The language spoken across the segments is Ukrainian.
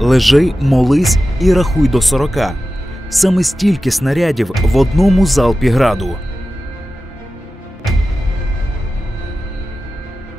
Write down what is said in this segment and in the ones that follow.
Лежи, молись і рахуй до 40. Саме стільки снарядів в одному залпі граду.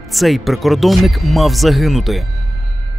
Цей прикордонник мав загинути.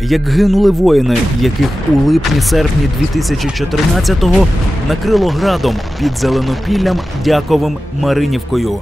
Як гинули воїни, яких у липні-серпні 2014-го накрило градом під Зеленопіллям, Дяковим, Маринівкою.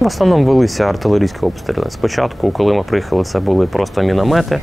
В основному велися артилерійські обстріли. Спочатку, коли ми приїхали, це були просто міномети,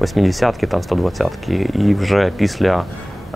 80-ки, там 120-ки. І вже після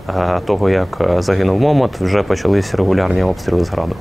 е, того, як е, загинув Момот, вже почалися регулярні обстріли з граду.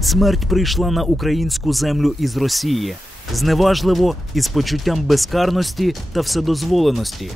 Смерть прийшла на українську землю із Росії зневажливо із почуттям безкарності та вседозволеності.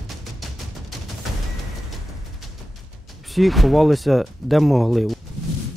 Всі ховалися де могли.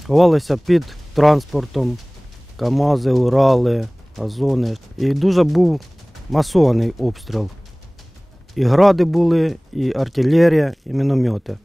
Ховалися під транспортом, КАМАЗи, Урали, Азони. І дуже був масований обстріл. І гради були, і артилерія, і міномети.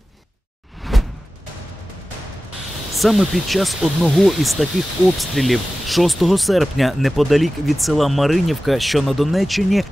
Саме під час одного із таких обстрілів 6 серпня, неподалік від села Маринівка, що на Донеччині,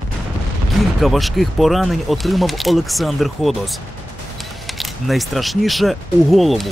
кілька важких поранень отримав Олександр Ходос. Найстрашніше у голову.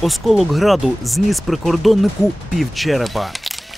Осколок граду зніс прикордоннику півчерепа.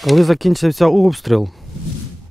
Коли закінчився обстріл,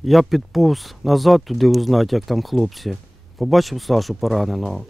я підповз назад туди узнати, як там хлопці. Побачив Сашу пораненого.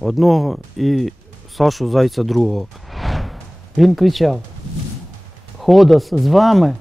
Одного і Сашу Зайця другого. Він кричав: Ходос з вами.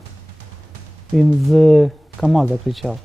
Він з КАМАЗа кричав.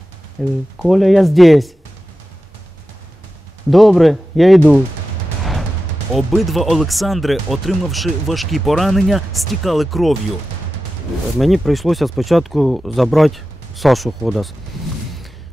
Коля, я здесь. Добре, я йду. Обидва Олександри, отримавши важкі поранення, стікали кров'ю. Мені прийшлося спочатку забрати Сашу Ходас.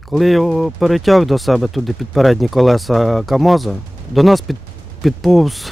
Коли я його перетяг до себе туди під передні колеса КАМАЗа, до нас під, підповз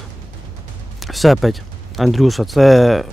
Сепеть Андрюша, це е,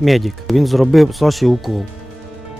медик. Він зробив Саші укол.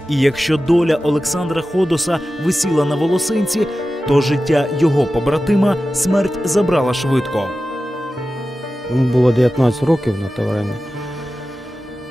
І якщо доля Олександра Ходоса висіла на волосинці, то життя його побратима смерть забрала швидко. Йому було 19 років на те время.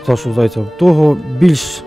Сашу Зайця. Того більш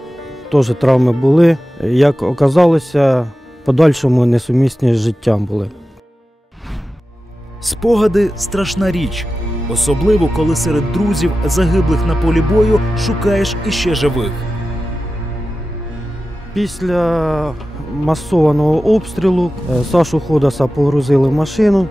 теж травми були. Як оказалося, подальшому несумісні з життям були. Спогади страшна річ, особливо коли серед друзів, загиблих на полі бою, шукаєш іще живих. Після масованого обстрілу е, Сашу Ходаса погрузили в машину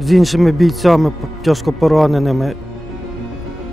з іншими бійцями тяжко пораненими.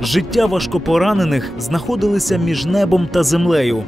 Життя важкопоранених знаходилися між небом та землею.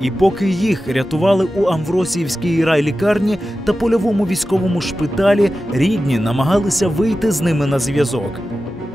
І поки їх рятували у Амвросіївській райлікарні та польовому військовому шпиталі, рідні намагалися вийти з ними на зв'язок.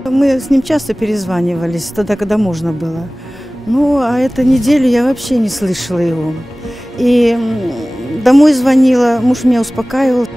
Мы с ним часто перезванивались, тогда, когда можно было. Ну, а эту неделю я вообще не слышала его. И м, домой звонила, муж меня успокаивал.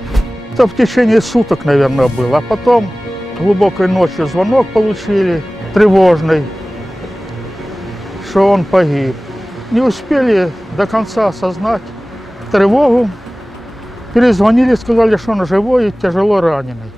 Это в течение суток, наверное, было. А потом глубокой ночью звонок получили, тревожный, что он погиб. Не успели до конца осознать тревогу. Перезвонили, сказали, что он живой и тяжело раненый.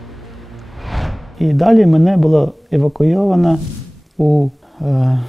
І далі мене було евакуйовано у е,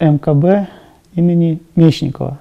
МКБ імені Мічникова.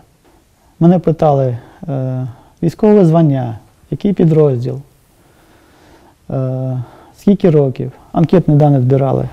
Мене питали е, військове звання, який підрозділ, е, скільки років, анкетні дані збирали.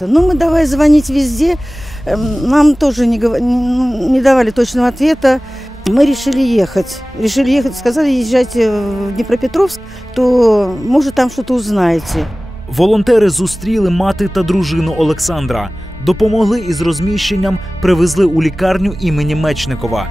Ну, мы давай звонить везде. Эм, Нам тоже не, гова- ну, не давали точного ответа. Мы решили ехать. Решили ехать, сказали, езжайте в Днепропетровск, то, может, там что-то узнаете. Волонтери зустріли мати та дружину Олександра, допомогли із розміщенням, привезли у лікарню імені Мечникова.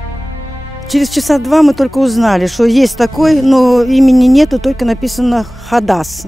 Через часа два мы только узнали, что есть такой, но имени нету, только написано Хадас.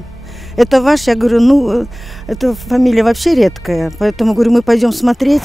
Это ваш? Я говорю, ну, э, эта фамилия вообще редкая, поэтому, говорю, мы пойдем смотреть.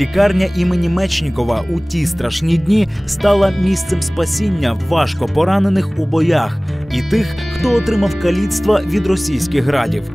Лікарня імені Мечнікова у ті страшні дні стала місцем спасіння важко поранених у боях і тих, хто отримав каліцтва від російських градів.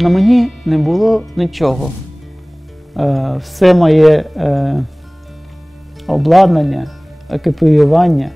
На мені не було нічого. Е, Все моє е, обладнання, екіпіювання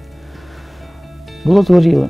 було згорілим.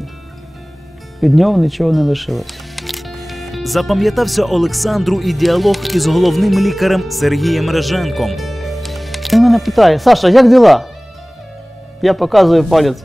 Від нього нічого не лишилось. Запам'ятався Олександру і діалог із головним лікарем Сергієм Реженком. Він мене питає, Саша, як діла? Я показую палець.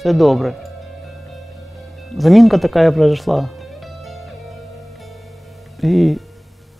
Все добре. заминка такая произошла. И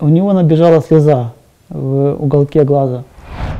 у него набежала слеза в уголке глаза.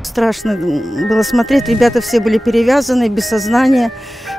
Страшно было смотреть. Ребята все были перевязаны, без сознания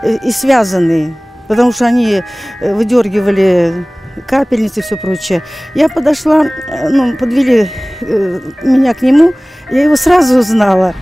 э, и связанные, потому что они э, выдергивали капельницы и все прочее. Я подошла, э, ну, подвели э, меня к нему, я его сразу узнала.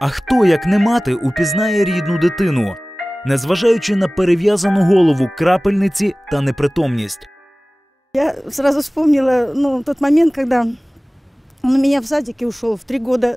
А хто, як не мати, упізнає рідну дитину, незважаючи на перев'язану голову крапельниці та непритомність. Я сразу вспомнила ну, тот момент, когда он у меня в садике ушел в три года.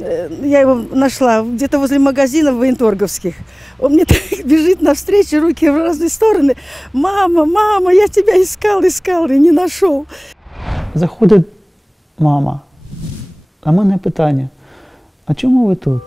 Э, Я его нашла где-то возле магазинов военторговских. Он мне так бежит навстречу, руки в разные стороны. Мама, мама, я тебя искал, искал и не нашел. Заходить мама. А в мене питання: а чому ви тут?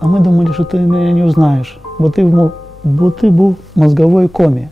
А ми думали, що ти мене не узнаєш, бо ти, в мо- бо ти був в мозговій комі.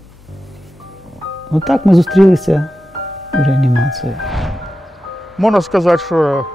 Отак ми зустрілися в реанімації. Можно сказать, что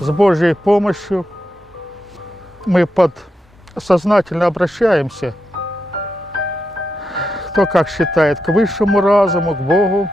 с Божьей помощью мы под сознательно обращаемся, кто как считает, к высшему разуму, к Богу.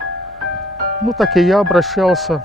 Ну, так и я обращался.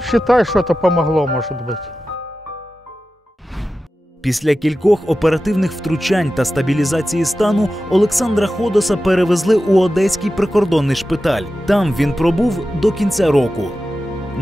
Считай, что это помогло, может быть. Після кількох оперативних втручань та стабілізації стану Олександра Ходоса перевезли у одеський прикордонний шпиталь. Там він пробув до кінця року.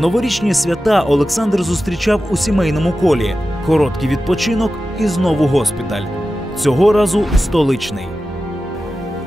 Новорічні свята Олександр зустрічав у сімейному колі. Короткий відпочинок і знову госпіталь. Цього разу столичний.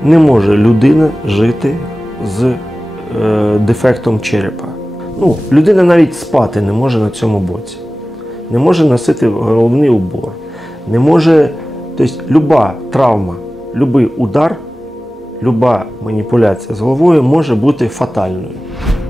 не може людина жити з е, дефектом черепа. Ну, людина навіть спати не може на цьому боці, не може носити головний убор, не може. Тобто, люба травма, будь-який удар, люба маніпуляція з головою може бути фатальною.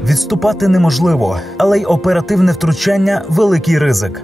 Відступати неможливо, але й оперативне втручання великий ризик.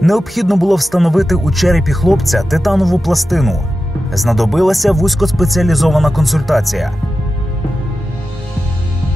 Необхідно було встановити у черепі хлопця титанову пластину. Знадобилася вузькоспеціалізована консультація.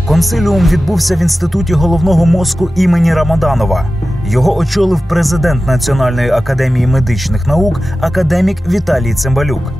Консиліум відбувся в інституті головного мозку імені Рамаданова. Його очолив президент Національної академії медичних наук академік Віталій Цимбалюк.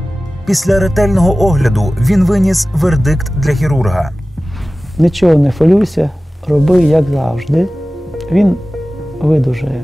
Після ретельного огляду він виніс вердикт для хірурга. Нічого не хвилюйся, роби як завжди. Він видужає.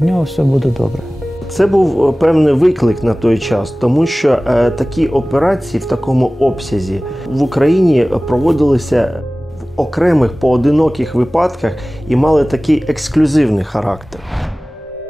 В нього все буде добре. Це був е, певний виклик на той час, тому що е, такі операції в такому обсязі в Україні проводилися в окремих поодиноких випадках і мали такий ексклюзивний характер.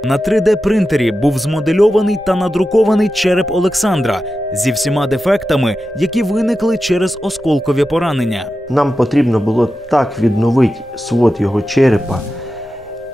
На 3D-принтері був змодельований та надрукований череп Олександра зі всіма дефектами, які виникли через осколкові поранення. Нам потрібно було так відновити свод його черепа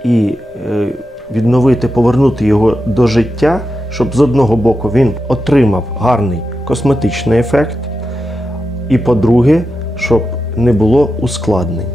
і е, відновити, повернути його до життя, щоб з одного боку він отримав гарний косметичний ефект, і по-друге, щоб не було ускладнень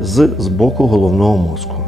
з, з боку головного мозку.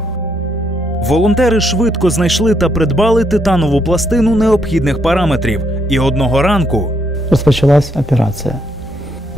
Волонтери швидко знайшли та придбали титанову пластину необхідних параметрів. І одного ранку Розпочалась операція.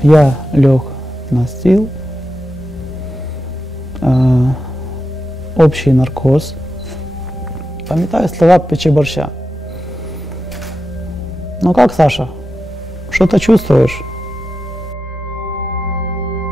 Я лег на стіл, е, общий наркоз. Пам'ятаю слова печи борща. Ну как, Саша? Что ты чувствуешь?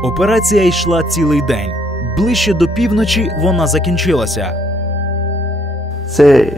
операція йшла цілий день. Ближче до півночі вона закінчилася. Це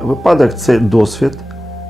випадок, це досвід,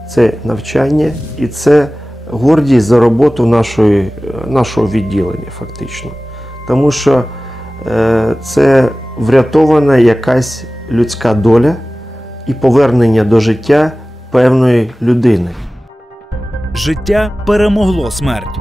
це навчання і це гордість за роботу нашої, нашого відділення, фактично. Тому що е, це врятована якась людська доля і повернення до життя певної людини. Життя перемогло смерть.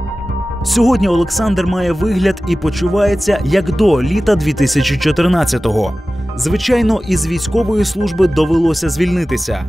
Сьогодні Олександр має вигляд і почувається як до літа 2014-го. Звичайно, із військової служби довелося звільнитися.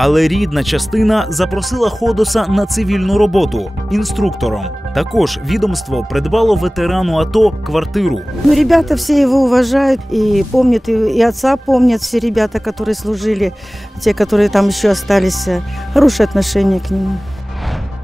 Але рідна частина запросила Ходоса на цивільну роботу інструктором. Також відомство придбало ветерану АТО квартиру. Ну, ребята все его уважают и помнят, и, и отца помнят все ребята, которые служили, те, которые там еще остались. э, Хорошее отношение к нему.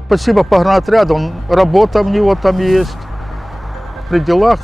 Спасибо погранотряду, он, работа в него там есть, при делах.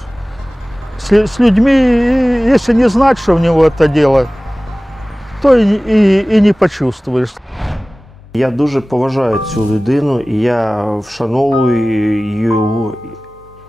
С, с людьми, и если не знать, что в него это дело, то и, не- и, и не почувствуешь. Я дуже поважаю цю людину і я вшановую його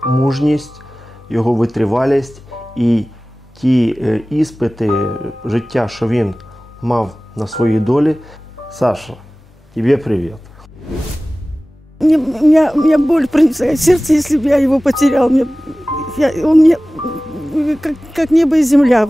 мужність, його витривалість і ті е, іспити життя, що він мав на своїй долі. Саша, тобі привіт. Мне, меня, меня боль пронесла сердце, если бы я его потерял. Мне, я, он мне как, как небо и земля.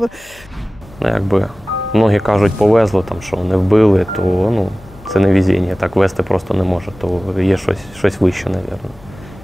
Ну, якби многі кажуть, повезло, там, що не вбили, то ну, це не везіння. Так вести просто не може, то є щось, щось вище, мабуть.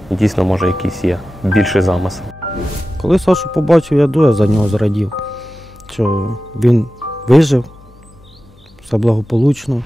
Дійсно, може, якийсь є більший замисел. Коли Сашу побачив, я дуже за нього зрадів, що він вижив, все благополучно.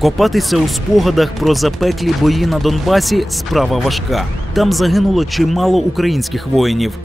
Копатися у спогадах про запеклі бої на Донбасі справа важка. Там загинуло чимало українських воїнів.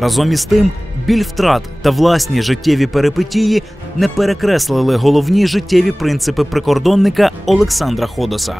Разом із тим, біль втрат та власні життєві перипетії не перекреслили головні життєві принципи прикордонника Олександра Ходоса.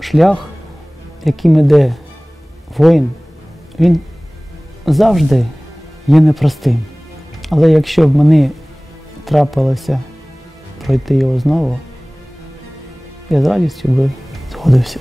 шлях, яким іде воїн, він завжди є непростим. Але якщо б мені трапилося пройти його знову, я з радістю би згодився.